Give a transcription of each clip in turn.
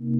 Rick,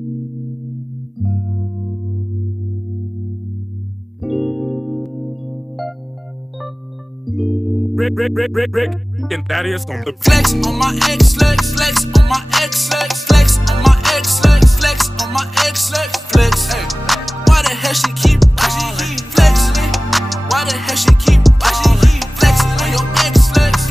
Rick, Rick, Rick, Rick, and Thaddeus on the Flex on my ex, flex, flex on my ex, flex,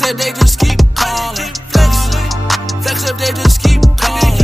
flex if they just keep calling, flex, flex if they just keep calling.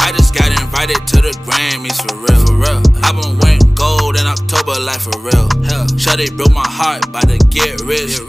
I just got invited to the Grammys for real, for real. I been went gold in October, like for real. Hell, Shawty broke my heart by the get rich.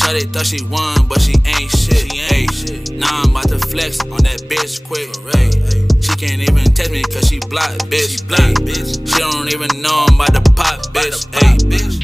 Shawty thought she won, but she ain't shit. She ain't shit. Now I'm about to flex on that bitch quick. Hey, she can't even text me cause she blocked, bitch. She blocked, bitch. She don't even know I'm about to pop, bitch. Hey,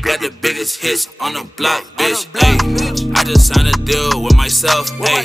got the biggest hits on the block, bitch. Hey, I just signed a deal with myself. Hey,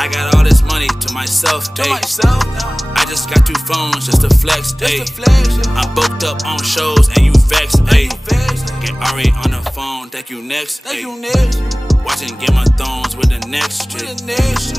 I got all this money to myself. Hey, I just got two phones just to flex. Hey, I'm booked up on shows and you vex. Hey, get Ari on the phone. Thank you next. Hey, watching Game of Thrones with the next chick.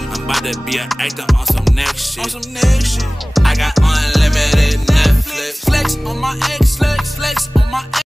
I'm about to be an actor on some next shit. I got unlimited Netflix. Flex on my ex, flex, flex on my ex.